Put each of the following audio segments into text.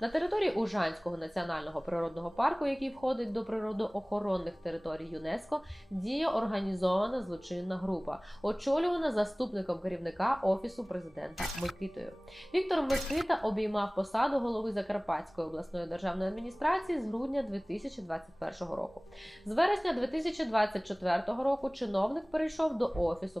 На території Ужанського національного природного парку, який входить до природоохоронних територій ЮНЕСКО, діє організована злочинна група, очолювана заступником керівника офісу президента Микитою. Віктор Микита обіймав посаду голови Закарпатської обласної державної адміністрації з грудня 2021 року. З вересня 2024 року чиновник перейшов до офісу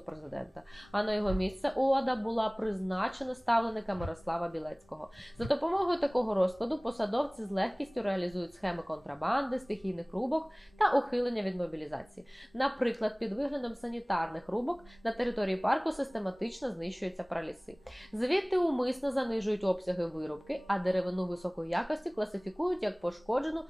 президента, а на його місце ОАДА була призначена ставленика Мирослава Білецького. За допомогою такого розкладу посадовці з легкістю реалізують схеми контрабанди, стихійних рубок та ухилення від мобілізації. Наприклад, під виглядом санітарних рубок на території парку систематично знищуються праліси. Звідти умисно занижують обсяги вирубки, а деревину високої якості класифікують як пошкоджену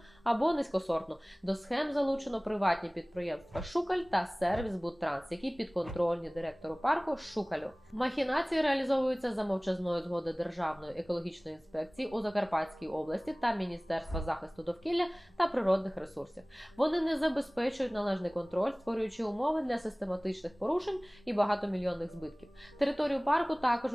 або низькосортну. До схем залучено приватні підприємства Шукаль та сервіс Будтранс, які підконтрольні директору парку Шукалю. Махінації реалізовуються за мовчазної згоди Державної екологічної інспекції у Закарпатській області та Міністерства захисту довкілля та природних ресурсів. Вони не забезпечують належний контроль, створюючи умови для систематичних порушень і багатомільйонних збитків. Територію парку також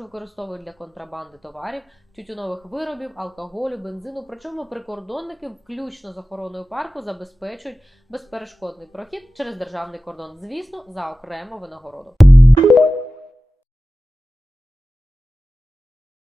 використовують для контрабанди товарів, тютюнових виробів, алкоголю, бензину. Причому прикордонники, включно з охороною парку, забезпечують безперешкодний прохід через державний кордон, звісно, за окрему винагороду.